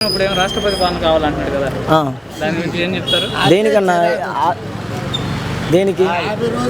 ఇప్పుడు రాష్ట్రపతి పాలన కావాలంటున్నాడు కదా. దాని గురించి ఏం చెప్తారు? దేనికన్నా దేనికి?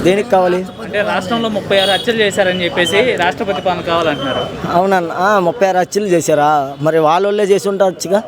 దేనికి కావాలి? అంటే రాష్ట్రంలో ముప్పై ఆరు హత్యలు చేశారని చెప్పేసి రాష్ట్రపతి పాలన కావాలంటున్నారు. అవునన్న ముప్పై ఆరు అచ్చులు చేశారా? మరి వాళ్ళోళ్ళే చేసి ఉండొచ్చుగా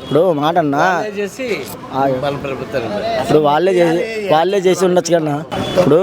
ఇప్పుడు మాట అన్నా. ఇప్పుడు వాళ్ళే చేసి వాళ్ళే చేసి ఉండొచ్చు కన్నా ఇప్పుడు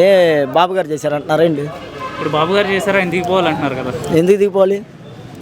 ఏ బాబు గారు చేశారంటున్నారండి ఇప్పుడు బాబు గారు చేశారా? ఆయన దిగిపోవాలంటున్నారు కదా? ఎందుకు దిగిపోవాలి?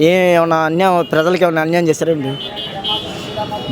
ఏమన్నా అన్యాయం ప్రజలకి ఏమైనా అన్యాయం చేశారండి?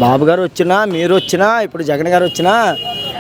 బాబు గారు వచ్చినా మీరు వచ్చినా ఇప్పుడు జగన్ గారు వచ్చినా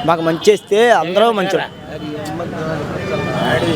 మాకు మంచి చేస్తే అందరూ మంచి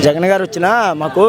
జగన్ గారు వచ్చినా మాకు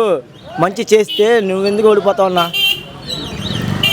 మంచి చేస్తే నువ్వు ఎందుకు ఓడిపోతావు అన్నా?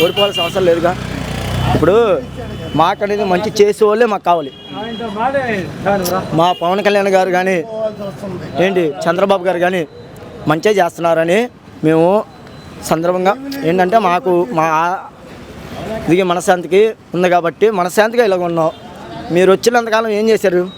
ఓడిపోవాల్సిన అవసరం లేదుగా. ఇప్పుడు మాకనేది మంచి చేసే వాళ్ళే మాకు కావాలి. మా పవన్ కళ్యాణ్ గారు కానీ ఏంటి చంద్రబాబు గారు కానీ మంచిగా చేస్తున్నారని మేము సందర్భంగా ఏంటంటే మాకు మా ఇది మనశ్శాంతికి ఉంది కాబట్టి మనశ్శాంతిగా ఇలాగ ఉన్నాం. మీరు వచ్చినంతకాలం ఏం చేశారు?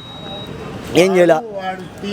ఏం చేయలే.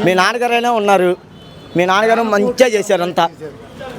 మీ నాన్నగారైనా ఉన్నారు. మీ నాన్నగారు మంచిగా చేశారు అంతా.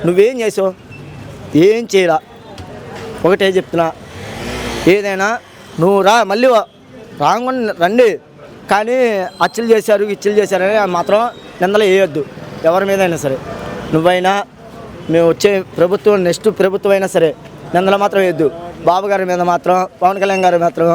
నువ్వేం చేసావు? ఏం చేయలా. ఒకటే చెప్తున్నా. ఏదైనా నువ్వు రా మళ్ళీ వా. రండి. కానీ అచ్చులు చేశారు ఇచ్చులు చేశారని మాత్రం నిందలు వేయొద్దు. ఎవరి మీద అయినా సరే. నువ్వైనా మేము వచ్చే ప్రభుత్వం నెక్స్ట్ ప్రభుత్వం అయినా సరే నిందలు మాత్రం వేయొద్దు. బాబు గారి మీద మాత్రం పవన్ కళ్యాణ్ గారి మాత్రం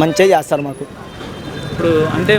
మంచిగా చేస్తారు మాకు. ఇప్పుడు అంటే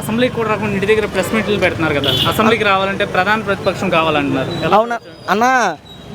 అసెంబ్లీకి కూడా రాకుండా ఇంటి దగ్గర ప్రెస్ మీట్లు పెడుతున్నారు కదా. అసెంబ్లీకి రావాలంటే ప్రధాన ప్రతిపక్షం కావాలంటున్నారు. అవునా? అన్నా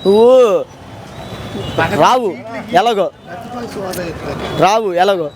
నువ్వు రావు ఎలాగో? రావు ఎలాగో?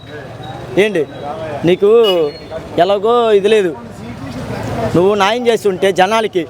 ఏంటి? నీకు ఎలాగో ఇది లేదు. నువ్వు న్యాయం చేసి ఉంటే జనాలకి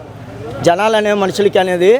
జనాలు అనే మనుషులకి అనేది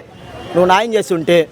నువ్వు న్యాయం చేస్తుంటే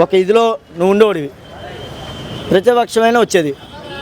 ఒక ఇదిలో నువ్వు ఉండేవాడివి. ప్రతిపక్షమైనా వచ్చేది.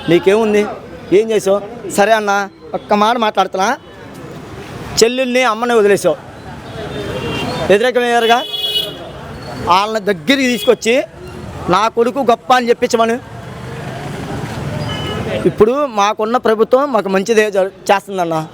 నీకేముంది? ఏం చేసావు? సరే అన్న ఒక్క మాట మాట్లాడుతున్నా. చెల్లెల్ని అమ్మని వదిలేసావు. వ్యతిరేకమయ్యారుగా? వాళ్ళని దగ్గరికి తీసుకొచ్చి నా కొడుకు గొప్ప అని చెప్పించమని. ఇప్పుడు మాకున్న ప్రభుత్వం మాకు మంచిదే చేస్తుందన్న.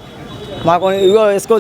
మాకు ఇగో ఇసుక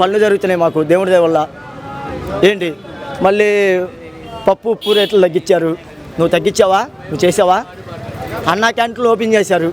పనులు జరుగుతున్నాయి మాకు దేవుడి దేవుళ్ళ వల్ల. ఏంటి? మళ్ళీ పప్పు ఉప్పు రేట్లు తగ్గించారు. నువ్వు తగ్గించావా? నువ్వు చేసావా? అన్నా క్యాంటీన్లు ఓపెన్ చేశారు.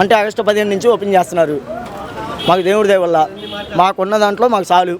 అంటే ఆగస్టు పదిహేను నుంచి ఓపెన్ చేస్తున్నారు. మాకు దేవుడి దయ వల్ల. మాకున్న దాంట్లో మాకు చాలు.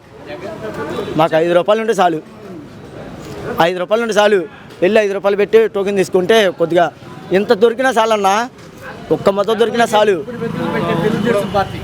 మాకు ఐదు రూపాయలు ఉంటే చాలు. ఐదు రూపాయలు ఉంటే చాలు. వెళ్ళి ఐదు రూపాయలు పెట్టి టోకెన్ తీసుకుంటే కొద్దిగా. ఇంత దొరికినా చాలన్నా ఒక్క మొత్తం దొరికినా చాలు.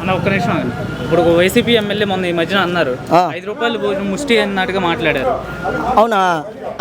అన్న ఒక్క నిమిషం ఆగండి. ఇప్పుడు వైసీపీ ఎమ్మెల్యే మొన్న ఈ మధ్యన అన్నారు. ఐదు రూపాయలు భోజనం ముష్టి అన్నట్టుగా మాట్లాడారు. అవునా?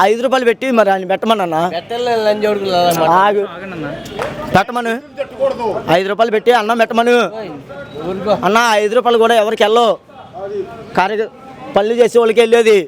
ఐదు రూపాయలు పెట్టి మరి ఆయన పెట్టమన్నా ఆగు. ఆగండి అన్న పెట్టమను. ఐదు రూపాయలు పెట్టి అన్నం పెట్టమను. అన్న ఐదు రూపాయలు కూడా ఎవరికి వెళ్ళవు. కార్య పనులు చేసే వాళ్ళకి వెళ్ళేది.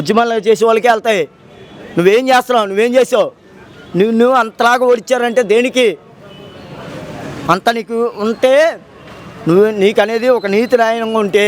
ఉద్యమాలు చేసే వాళ్ళకే వెళ్తాయి. నువ్వేం చేస్తున్నావు? నువ్వేం చేసావు? నువ్వు నువ్వు అంతలాగా ఓడిచ్చారంటే దేనికి? అంత నీకు ఉంటే నువ్వు నీకు అనేది ఒక నీతి న్యాయంగా ఉంటే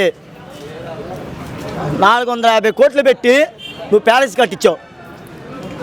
నాలుగు వందల యాభై కోట్లు పెట్టి నువ్వు ప్యాలెస్ కట్టించావు.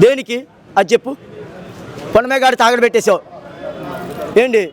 దేనికి? అది చెప్పు. పొన్నమే గాడి తాగడ పెట్టేశావు. ఏంటి?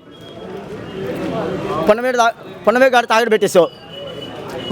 పొన్నమేడ తా పొన్నమే గాడి తాగడ పెట్టేశావు.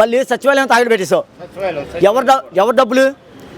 మళ్ళీ సచివాలయం తాగడ పెట్టేశావు. ఎవరు ఎవరు డబ్బులు?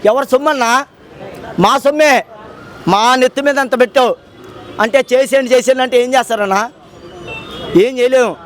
ఎవరు సొమ్మన్నా? మా సొమ్మే. మా నెత్తి మీద అంత పెట్టావు. అంటే చేసేయండి చేసేయండి అంటే ఏం చేస్తారన్నా? ఏం చేయలేము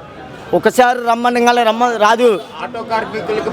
ఒకసారి రమ్మని రమ్మ రాదు. ఆటో కార్మికులకు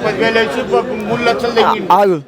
ఆగు.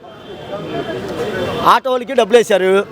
ఆటో వాళ్ళకి డబ్బులు వేశారు.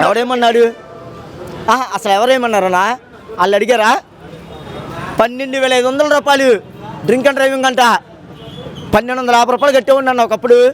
ఎవడేమన్నాడు? అసలు ఎవరేమన్నారన్నా? వాళ్ళు అడిగారా? పన్నెండు వేల ఐదు వందల రూపాయలు. డ్రింక్ అండ్ డ్రైవింగ్ అంట. పన్నెండు వందల యాభై రూపాయలు కట్టేవాడిని ఒకప్పుడు.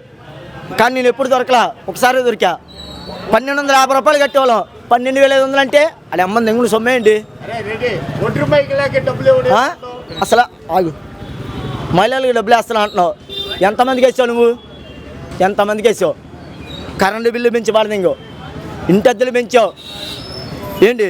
కానీ నేను ఎప్పుడు దొరకలా. ఒకసారి దొరికా. పన్నెండు వందల యాభై రూపాయలు కట్టేవాళ్ళం పన్నెండు వేల ఐదు వందలు అంటే అది అమ్మ దెంగుడు సొమ్మేయండి అసలు ఆగు. మహిళలకు డబ్బులు వేస్తాను అంటున్నావు. ఎంతమందికి వేసావు నువ్వు? ఎంతమందికి వేసావు? కరెంటు బిల్లు పెంచి పడదు ఇంకో. ఇంటి అద్దెలు పెంచావు. ఏంటి?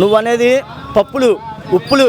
నువ్వు అనేది పప్పులు ఉప్పులు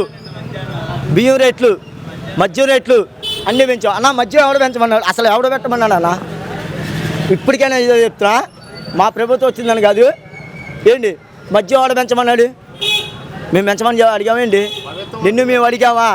బియ్యం రేట్లు మద్యం రేట్లు అన్నీ పెంచావు. అన్న మద్యం ఎవడు పెంచమన్నాడు? అసలు ఎవడు పెట్టమన్నాడు అన్న? ఇప్పటికైనా ఇదో చెప్తున్నా. మా ప్రభుత్వం వచ్చిందని కాదు. ఏంటి? మద్యం ఎవడు పెంచమన్నాడు? మేము పెంచమని అడిగామేంటి నిన్ను మేము అడిగామా?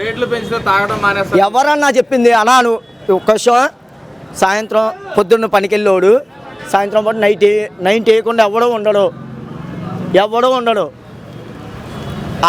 రేట్లు పెంచితే తాగడం ఎవరన్నా చెప్పింది అన్నా నువ్వు ఒక్క సాయంత్రం పొద్దున్న పనికి వెళ్ళేవాడు సాయంత్రం పాటు నైట్ నైట్ వేయకుండా ఎవడో ఉండడు. ఎవడో ఉండడు.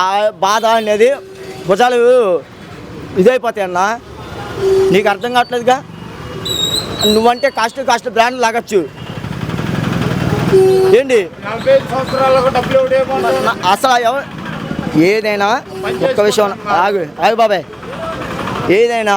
ఆ బాధ అనేది భుజాలు ఇదైపోతాయి అన్న. నీకు అర్థం కావట్లేదుగా? నువ్వంటే కాస్ట్ కాస్ట్ బ్రాండ్ లాగచ్చు. ఏంటి? అసలు ఏదైనా ఒక్క విషయం ఆగు ఆగు బాబాయ్. ఏదైనా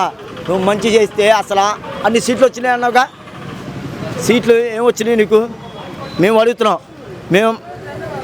నువ్వు మంచి చేస్తే అసలు అన్ని సీట్లు వచ్చినాయి అన్నావుగా? సీట్లు ఏం వచ్చినాయి నీకు? మేము అడుగుతున్నాం. మేము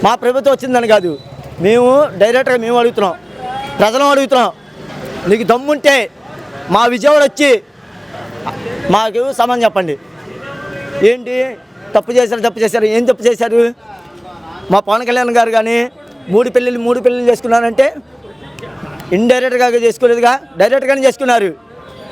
మా ప్రభుత్వం వచ్చిందని కాదు. మేము డైరెక్ట్గా మేము అడుగుతున్నాం. ప్రజలను అడుగుతున్నాం. నీకు దమ్ముంటే మా విజయవాడ వచ్చి మాకు సమాన్ చెప్పండి. ఏంటి? తప్పు చేశారు తప్పు చేశారు. ఏం తప్పు చేశారు? మా పవన్ కళ్యాణ్ గారు కానీ మూడు పెళ్ళిళ్ళు మూడు పెళ్ళిళ్ళు చేసుకున్నారంటే ఇండైరెక్ట్గా చేసుకోలేదుగా. డైరెక్ట్గానే చేసుకున్నారు.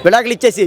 విడాకులు ఇచ్చేసి.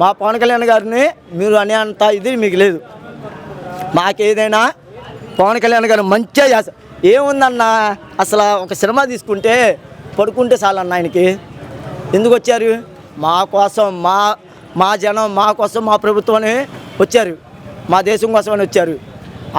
మా పవన్ కళ్యాణ్ గారిని మీరు అనే అంత ఇది మీకు లేదు. మాకేదైనా పవన్ కళ్యాణ్ గారు మంచిగా చేస్తారు ఏముందన్నా? అసలు ఒక సినిమా తీసుకుంటే పడుకుంటే చాలన్న ఆయనకి? ఎందుకు వచ్చారు? మా కోసం మా మా జనం మా కోసం మా ప్రభుత్వాన్ని వచ్చారు. మా దేశం కోసమని వచ్చారు.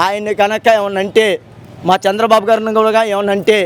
ఆయన్ని కనుక ఏమన్నంటే మా చంద్రబాబు గారిని కూడా ఏమన్నంటే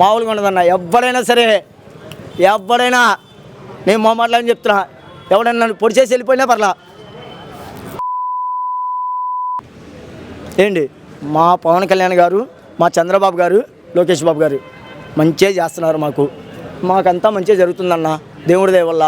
మామూలుగా ఉండదన్న ఎవడైనా సరే ఎవడైనా నేను మా చెప్తున్నా ఎవడైనా నన్ను పొడి చేసి వెళ్ళిపోయినా పర్లా. ఏంటి? మా పవన్ కళ్యాణ్ గారు మా చంద్రబాబు గారు లోకేష్ బాబు గారు మంచిగా చేస్తున్నారు మాకు. మాకంతా మంచిగా జరుగుతుందన్న దేవుడి దయ వల్ల.